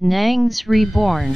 Nangs Reborn.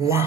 Waouh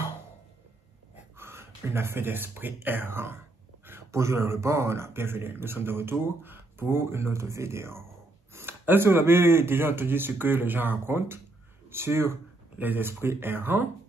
Une affaire d'esprit errant. Bonjour le reborn, bienvenue. Nous sommes de retour pour une autre vidéo. Est-ce que vous avez déjà entendu ce que les gens racontent sur les esprits errants?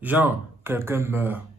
Genre, quelqu'un meurt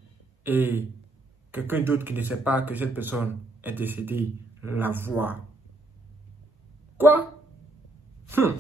et quelqu'un d'autre qui ne sait pas que cette personne est décédée la voit. Quoi? Hmm.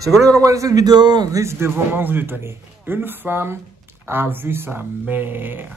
Ce que vous de cette vidéo risque de vraiment vous étonner. Une femme a vu sa mère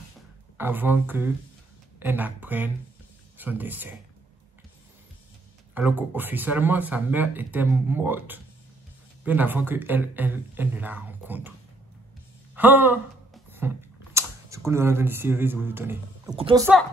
avant que elle apprenne son décès. Alors qu'officiellement, sa mère était morte bien avant que elle, elle, ne la rencontre. Hein? Allons ici risque de vous étonner. Écoutons ça!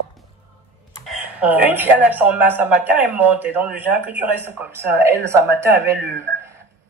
Une fille, elle, son, sa matin est morte et dans le genre que tu restes comme ça. Elle, sa matin avait le,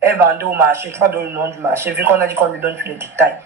elle vendait au marché, je ne pas le nom du marché, vu qu'on a dit qu'on lui donne tous les détails.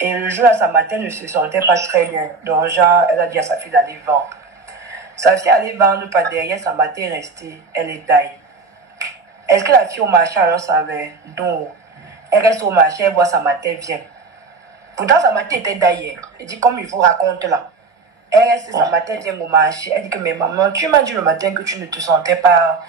Et le jour là, sa matin ne se sentait pas très bien. Donc, genre, elle a dit à sa fille d'aller vendre. Sa fille allait vendre, pas derrière, sa matin est restée, elle est taille. Est-ce que la fille au marché alors savait? Non. Elle reste au marché, elle voit sa matin vient. Pourtant, sa matin était d'ailleurs. Elle dit, comme il vous raconte là. Elle, c'est sa matin vient au marché. Elle dit que, mais maman, tu m'as dit le matin que tu ne te sentais pas,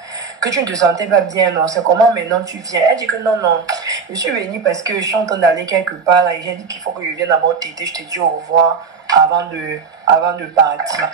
que tu ne te sentais pas bien, non? C'est comment maintenant tu viens? Elle dit que non, non. Je suis venue parce que je suis en train d'aller quelque part là et j'ai dit qu'il faut que je vienne d'abord t'aider. Je te dis au revoir avant de, avant de partir.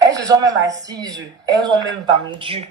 Elles se sont même assises. Elles ont même vendu.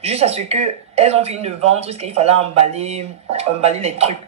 Juste à ce que, elles ont fini de vendre ce qu'il fallait emballer, emballer les trucs.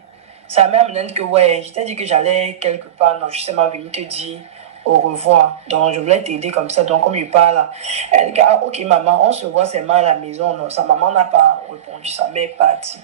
Mère me dit que ouais, je t'ai dit que j'allais quelque part, non, je ma venue te dire au revoir. Donc, je voulais t'aider comme ça. Donc, comme il parle, elle dit, ah, ok, maman, on se voit mal à la maison. Non, sa maman n'a pas répondu. Sa mère est partie.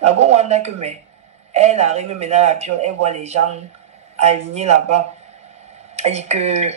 La wanda que, mais, elle arrive maintenant à la pion, elle voit les gens alignés là-bas. Elle dit que,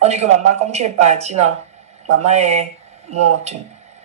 on dit que maman, comme tu es partie là, maman est morte.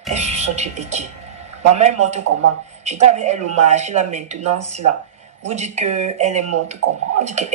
Elle suis sortie Maman est morte comment? J'étais avec elle au marché là maintenant, c'est là vous dites qu'elle est morte comment? On dit que,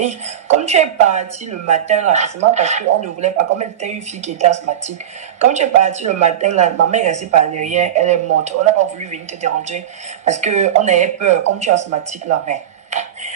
comme tu es parti le matin, là, c'est parce qu'on ne voulait pas, comme elle était une fille qui était asthmatique, comme tu es parti le matin, là, ma mère est restée par derrière, elle est morte. On n'a pas voulu venir te déranger parce qu'on avait peur, comme tu es asthmatique, là, mais.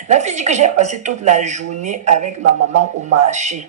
La fille dit que j'ai passé toute la journée avec ma maman au marché.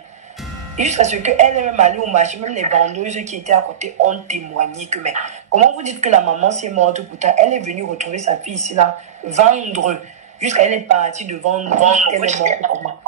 Jusqu'à ce qu'elle est même allée au marché, même les vendeuses qui étaient à côté ont témoigné que, mais comment vous dites que la maman s'est morte? Pourtant Elle est venue retrouver sa fille ici, là, vendre jusqu'à elle est partie devant nous, qu'elle est morte.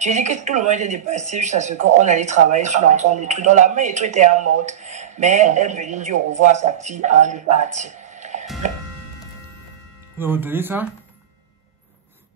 J'ai dit que tout le monde était dépassé jusqu'à ce qu'on allait travailler sur l'enfant des trucs. Dans la main, et tout était morte. Mais elle venait dire au revoir à sa fille à de partir. Vous avez entendu ça?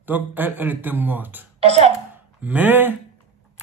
Donc, elle, elle était morte. Mais,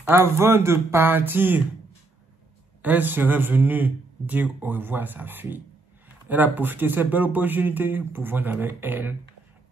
avant de partir, elle serait venue dire au revoir à sa fille. Elle a profité de cette belle opportunité pour vendre avec elle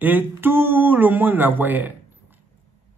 et tout le monde la voyait.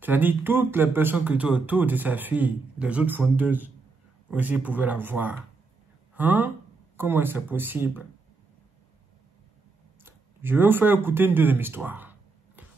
C'est-à-dire toutes les personnes qui étaient autour de sa fille, les autres fondeuses aussi pouvaient la voir. Hein? Comment c'est possible? Je vais vous faire écouter une deuxième histoire.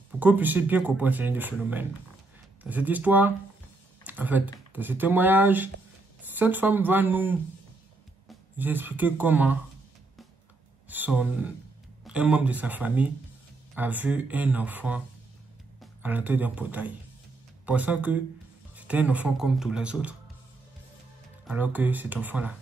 Pour que vous puissiez bien comprendre ce phénomène. Dans cette histoire, en fait, dans ce témoignage, cette femme va nous expliquer comment son, un membre de sa famille a vu un enfant à l'entrée d'un portail, pensant que c'était un enfant comme tous les autres, alors que cet enfant-là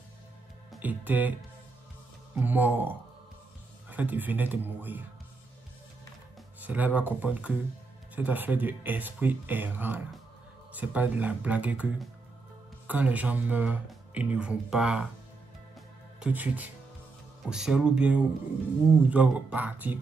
était mort. En fait, il venait de mourir. Cela va comprendre que cette affaire de esprit errant, c'est pas de la blague que quand les gens meurent, ils ne vont pas tout de suite au ciel ou bien où ils doivent partir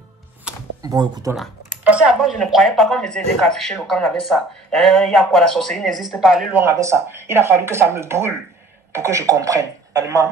Bon, écoutons là. Parce qu'avant, je ne croyais pas qu'on faisait des afficher le camp avec ça. Il y a quoi, la sorcellerie n'existe pas, aller loin avec ça. Il a fallu que ça me brûle pour que je comprenne.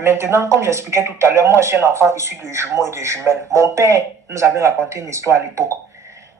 Maintenant, comme j'expliquais tout à l'heure, moi, je suis un enfant issu de jumeaux et de jumelles. Mon père nous avait raconté une histoire à l'époque.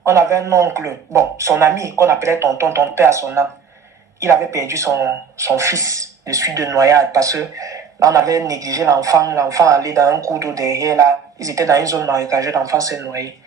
On avait un oncle, bon, son ami, qu'on appelait tonton, ton père à son âme. Il avait perdu son, son fils de suite de noyade parce que on avait négligé l'enfant. L'enfant allait dans un cours d'eau derrière là. Ils étaient dans une zone marécageuse, l'enfant s'est noyé.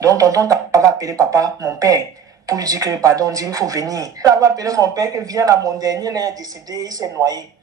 Donc, tonton va appeler papa, mon père. pour lui dire que, pardon, dit, il faut venir. Il avait appelé mon père que vient là, mon dernier, il est décédé, il s'est noyé.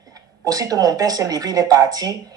Aussitôt, mon père s'est levé, il est parti.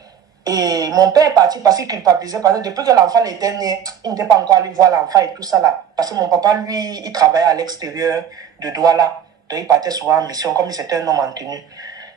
Et mon père est parti parce qu'il culpabilisait. Parce que depuis que l'enfant était né, il n'était pas encore allé voir l'enfant et tout ça là. Parce que mon papa, lui, il travaillait à l'extérieur de Douala. Donc, il partait souvent en mission, comme il était un homme en tenue.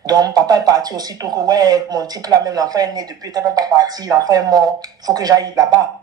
Donc, papa est parti aussitôt que, ouais, mon type là, même l'enfant est né depuis, il n'était même pas parti, l'enfant est mort, il faut que j'aille là-bas.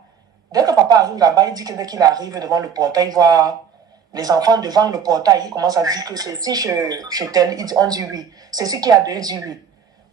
Dès que papa arrive là-bas, il dit que dès qu'il arrive devant le portail, il voit les enfants devant le portail, il commence à dire que c'est ici chez, chez tel, on dit oui. Qu'il y a deux, il dit oui.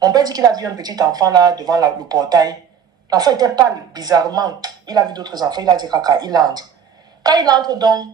Mon père dit qu'il a vu un petit enfant là devant le portail. L'enfant était pâle, bizarrement. Il a vu d'autres enfants, il a dit caca, il entre. Quand il entre donc,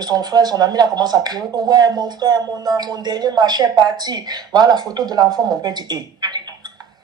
son frère, son ami, là commence à pleurer. Ouais, mon frère, mon, mon dernier machin est parti. Voilà la photo de l'enfant. Mon père dit, hé,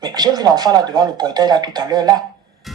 mais j'ai vu l'enfant là devant le portail là tout à l'heure là.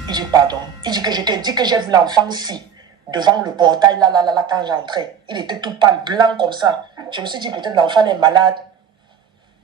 Il dit, pardon. Il dit que je t'ai dit que j'ai vu l'enfant si devant le portail là, là, là, là, quand j'entrais. Il était tout pâle, blanc comme ça. Je me suis dit, peut-être l'enfant est malade.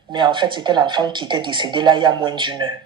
Mais en fait, c'était l'enfant qui était décédé là il y a moins d'une heure.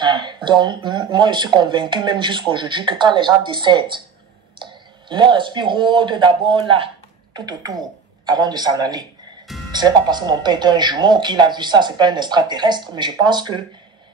Ah. Donc, moi, je suis convaincu, même jusqu'à aujourd'hui, que quand les gens décèdent, leur esprit rôde d'abord là, tout autour, avant de s'en aller. Ce n'est pas parce que mon père était un jumeau qu'il a vu ça, c'est pas un extraterrestre, mais je pense que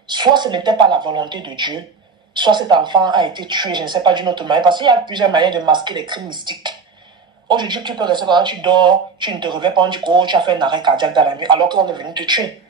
soit ce n'était pas la volonté de Dieu, soit cet enfant a été tué, je ne sais pas d'une autre manière, parce qu'il y a plusieurs manières de masquer les crimes mystiques. Aujourd'hui, tu peux rester quand tu dors, tu ne te réveilles pas, du coup, tu as fait un arrêt cardiaque dans la nuit, alors qu'on est venu te tuer.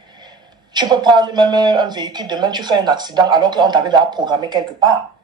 Tu peux prendre même un véhicule, demain tu fais un accident, alors qu'on t'avait déjà programmé quelque part.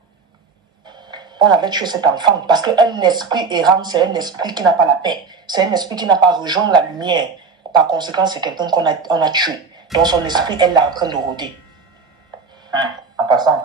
On avait tué cet enfant, parce qu'un esprit errant, c'est un esprit qui n'a pas la paix. C'est un esprit qui n'a pas rejoint la lumière. Par conséquent, c'est quelqu'un qu'on a, on a tué. Donc son esprit, elle est en train de rôder. Hein, en passant.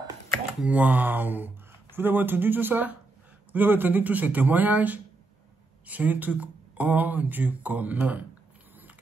Waouh Vous avez entendu tout ça? Vous avez entendu tous ces témoignages? C'est un truc hors du commun.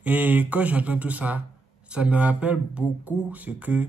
Et quand j'entends tout ça, ça me rappelle beaucoup ce que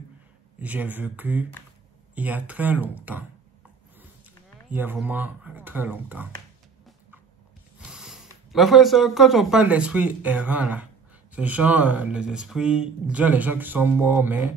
j'ai vécu il y a très longtemps. Il y a vraiment très longtemps. Ma frère, quand on parle d'esprit errant, là, c'est genre euh, les esprits, déjà les gens qui sont morts, mais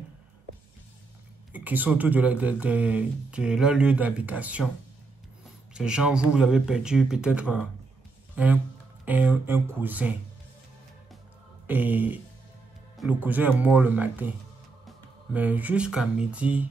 qui sont autour de, de, leur lieu d'habitation. Ces gens, vous, vous avez perdu peut-être un, cousin. Et le cousin est mort le matin. Mais jusqu'à midi,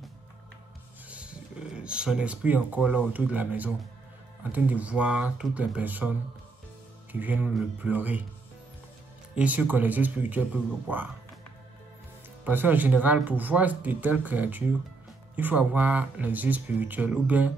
son esprit est encore là autour de la maison, en train de voir toutes les personnes qui viennent le pleurer. Et ce que les spirituels peuvent voir. Parce qu'en général, pour voir de telles créatures, il faut avoir les yeux spirituels ou bien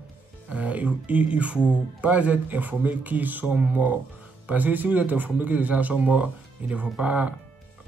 euh, il ne faut pas être informé qu'ils sont morts. Parce que si vous êtes informé que les gens sont morts, il ne faut pas.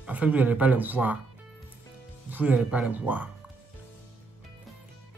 En fait, vous n'allez pas les voir. Vous n'allez pas les voir.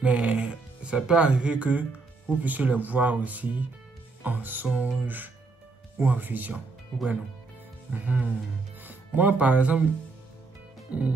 Mais ça peut arriver que vous puissiez les voir aussi en songe ou en vision. Bueno. Mhm. Moi, par exemple,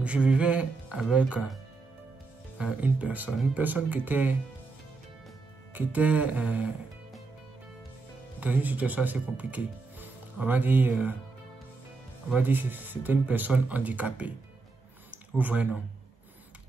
je vivais avec euh, une personne, une personne qui était, qui était euh, dans une situation assez compliquée. On va dire, euh, on va dire c'était une personne handicapée. Ou vraiment.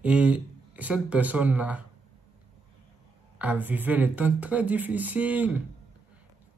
Et cette personne-là a vécu des temps très difficiles.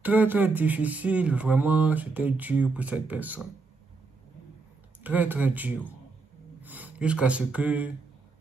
Très, très difficiles. Vraiment, c'était dur pour cette personne. Très, très dur. Jusqu'à ce que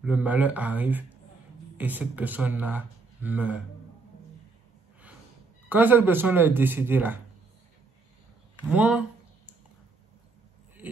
le malheur arrive et cette personne-là meurt. Quand cette personne-là est décédée là, moi,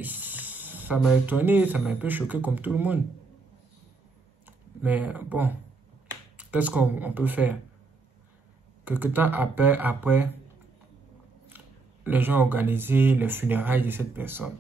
ça m'a étonné, ça m'a un peu choqué comme tout le monde. Mais bon, qu'est-ce qu'on peut faire? Quelque temps après, après, les gens ont organisé les funérailles de cette personne.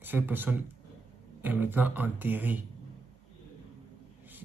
Cette personne est maintenant enterrée.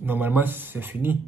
Normalement, c'est fini.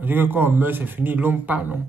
On dit que quand on meurt, c'est fini. L'homme pas, non.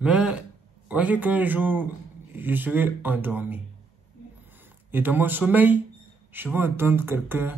Mais, voici qu'un jour, je serai endormi. Et dans mon sommeil, je vais entendre quelqu'un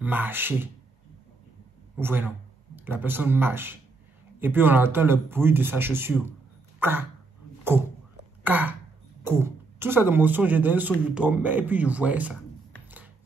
marcher. Non? La personne marche. Et puis on entend le bruit de sa chaussure. Ka, ko, ka, ko. Tout ça dans mon son, j'ai donné un son, je dormais et puis je voyais ça.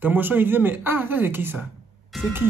Dans il disait, mais ah, ça c'est qui ça? C'est qui?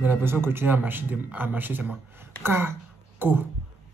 Mais la personne continue à marcher, à marcher seulement. Ka, ko,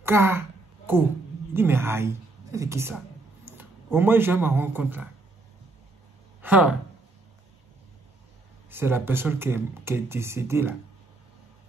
ka, ko. Il dit, mais aïe, c'est qui ça? Au moins, j'ai ma rencontre là. C'est la personne qui est, qui est décédée là,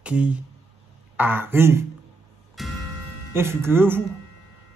qui arrive. Et figurez-vous,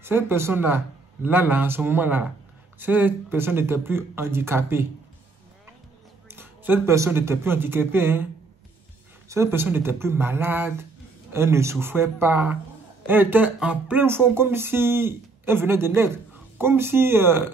cette personne-là, là, là, en ce moment-là, cette personne n'était plus handicapée. Cette personne n'était plus handicapée. Hein? Cette personne n'était plus malade. Elle ne souffrait pas. Elle était en pleine forme comme si elle venait de naître. Comme si, euh,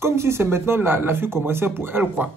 comme si c'est maintenant la, la vie commençait pour elle, quoi.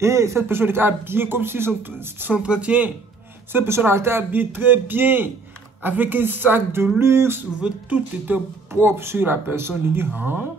Et cette personne était habillée comme si son, son entretien. Cette personne était habillée très bien. Avec un sac de luxe. Tout était propre sur la personne. Dit, hein?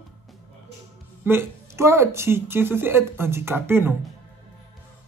Mais toi, tu, tu es censé être handicapé, non?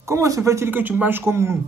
Comment se fait-il que tu marches comme nous?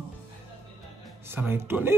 Ça m'a étonné.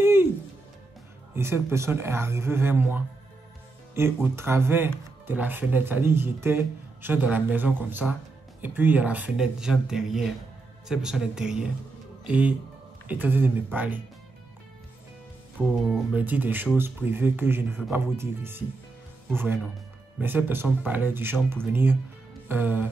Et cette personne est arrivée vers moi. Et au travers de la fenêtre, c'est-à-dire j'étais dans la maison comme ça. Et puis il y a la fenêtre, genre derrière. Cette personne est derrière. Et est en train de me parler. Pour me dire des choses privées que je ne veux pas vous dire ici. Vous voyez, non. Mais cette personne parlait du genre pour venir euh,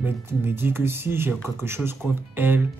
me, me dire que si j'ai quelque chose contre elle,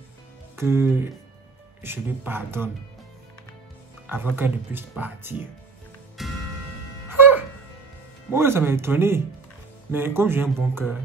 que je lui pardonne avant qu'elle ne puisse partir. Ah! Moi, ça m'a étonné. Mais comme j'ai un bon cœur,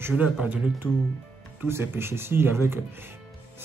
je lui ai pardonné tous ses péchés. S'il y avait,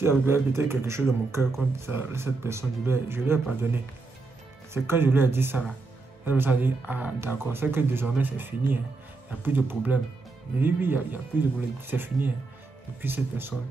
avait peut-être quelque chose dans mon cœur contre cette personne, je lui, ai, pardonné. C'est quand je lui ai dit ça, elle m'a dit, ah d'accord, c'est que désormais c'est fini, hein. il n'y a plus de problème. Je oui, il n'y a, plus de problème, c'est fini. Hein. Et puis cette personne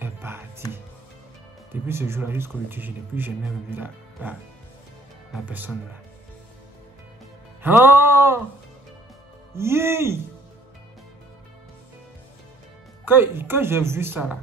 est partie. Depuis ce jour-là jusqu'au jour, je n'ai plus jamais revu la, la, la personne là. Ah! Yeah! Quand, quand j'ai vu ça là,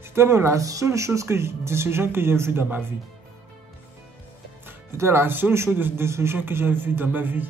c'était même la seule chose que, de ce genre que j'ai vu dans ma vie. C'était la seule chose de, de ce genre que j'ai vu dans ma vie.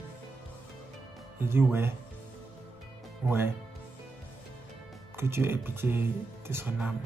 J'ai dit ouais. Ouais. Que Dieu ait pitié son âme.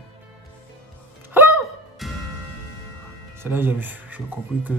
C'est là que j'ai compris que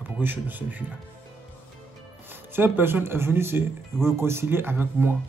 a beaucoup de ce vie-là. Cette personne est venue se réconcilier avec moi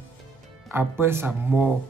après sa mort.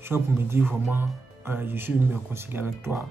Je pour me dire vraiment, euh, je suis venu me réconcilier avec toi.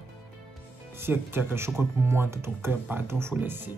Si y a quelque chose contre moi dans ton cœur, pardon, il faut laisser.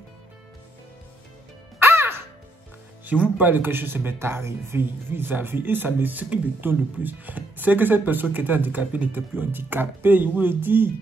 Je vous parle de quelque chose qui m'est arrivé vis-à-vis. Et ça me, ce qui m'étonne le plus, c'est que cette personne qui était handicapée n'était plus handicapée. Il vous dit.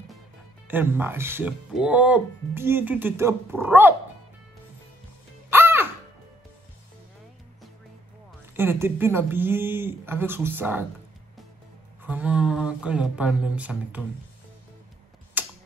Elle marchait propre, bien, tout était propre. Ah! Elle était bien habillée avec son sac. Vraiment, quand j'en parle même, ça m'étonne.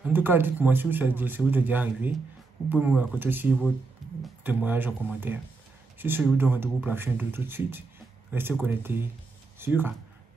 En tout cas, dites-moi si vous êtes déjà arrivé. Vous pouvez me raconter aussi vos témoignages en commentaire. Si ce vous donne rendez-vous pour la chaîne de tout de suite. Restez connectés sur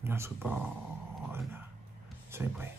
notre sport. Soyez prêts.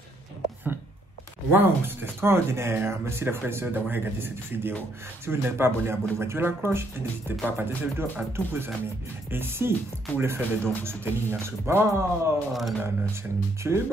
Wow, c'est extraordinaire. Merci les frères et sœurs d'avoir regardé cette vidéo. Si vous n'êtes pas abonné, abonnez-vous à la cloche et n'hésitez pas à partager cette vidéo à tous vos amis. Et si vous voulez faire des dons pour soutenir notre dans notre chaîne YouTube,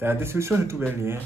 dans la description, je trouve les liens.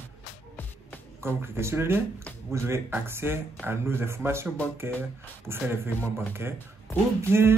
Quand vous cliquez sur le lien, vous aurez accès à nos informations bancaires pour faire les virements bancaires ou bien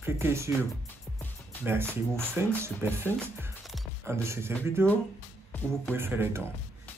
cliquez sur merci ou thanks, super thanks en dessous de cette vidéo où vous pouvez faire les dons.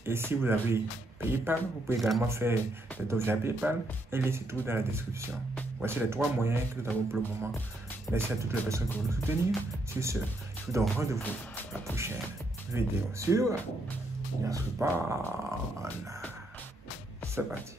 Et si vous avez PayPal, vous pouvez également faire des dons via PayPal et laissez tout dans la description. Voici les trois moyens que nous avons pour le moment. Merci à toutes les personnes qui vont nous soutenir. Sur ce, je vous donne rendez-vous pour la prochaine vidéo sur Yasupal. C'est parti.